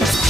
Yeah.